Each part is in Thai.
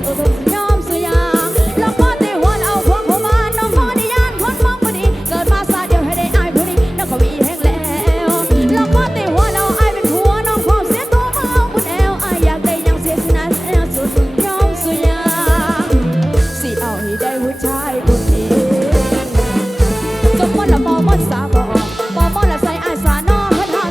Oh,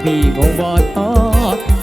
อาบีคงบอดอ้อ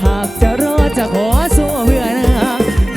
หากจะรอจะขอสู้เพื่อนะ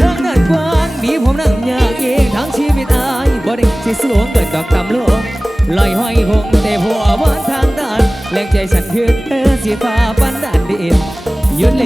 ทางนั้นกว้างมีผมนั่งยากเองทั้งชีวิตอายบ่ได้สิสูงเกิดดอกตำโลกลอยห้อยหงแต่หัววันทางตันแรงใจฉันคืนเธอสีฟ้าปันดันดินยืนเล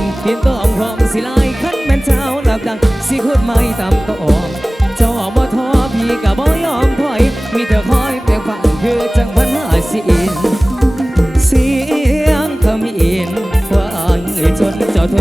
นพินต้อมพร้อมสิลายขันแม่นเช้าหลับดังสิขุดไม่ตำตอมเจ้าบ่ท้อพี่ก็บ่ยอมถอยมีเธอคอย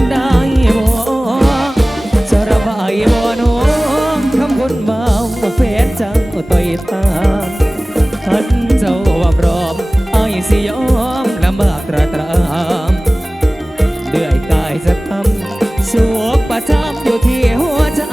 นเจ้าทนได้บ่จะระบายบ่น้องคำคนเบาแฟนเจ้าต่อยตามทันเจ้าว่าพร้อมอายสิยอมลำบากตราตรามเดือยกายจะทำสวกประจำอยู่ที่หัวใจ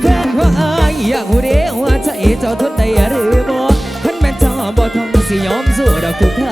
แฟนว่าอายอยากหูเดียวหัวใจเจ้าทนได้หรือบ่ท่านแม่นเจ้าบ่ทองสิยอมสู้ดอกทุกทา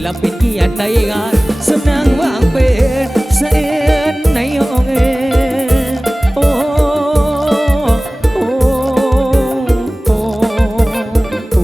ไปรับเป็นเกียรติในงานสำนังว่างเป็นเสนในห้องเอโอ้โอ้โอ้โอ้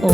โอ้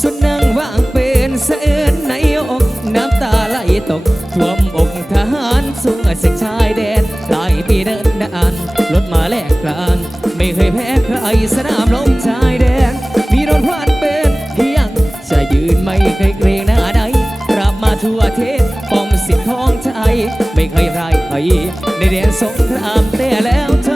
สุนังว่างเป็นเสือนในอกน้ำตาไหลตกท่วมอกทหารสู้เสกชายแดนหลายปีเดินนานรถมาแลกกลางไม่เคยแพ้ใครสนา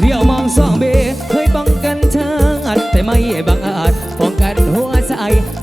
เรียวมองสองเบเคยป้องกันทางอัดแต่ไม่บังอาจป้องกันหัวใจ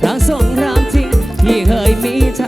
ทางสงครามทิ้งพี่เคยมีใจ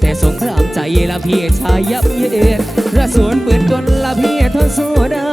แต่สงครามใจละพี่ชายยับเยินกระสุนปืนกลละพี่ทนสู้ได้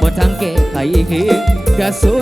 บททางเกไขคือกระสุน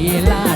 夜来。